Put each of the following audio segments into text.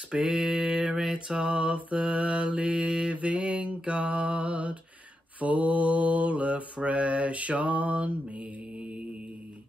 Spirit of the living God, fall afresh on me.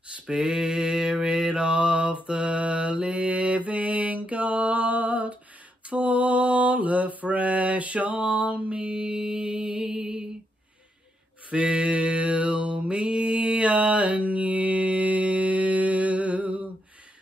Spirit of the living God, fall afresh on me. Fill me anew,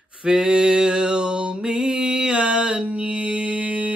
fill me anew,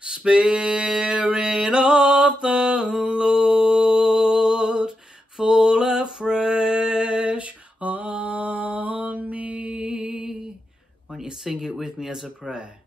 Spirit of the Lord, fall afresh on me. Why don't you sing it with me as a prayer?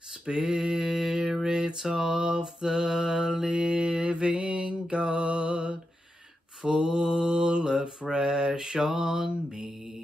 Spirit of the living God, fall afresh on me.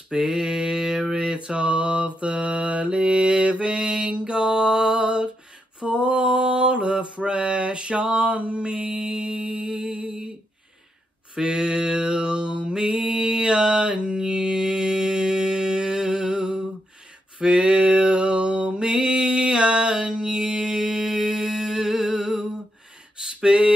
Spirit of the living God, fall afresh on me. Fill me anew, fill me anew, Spirit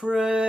afraid.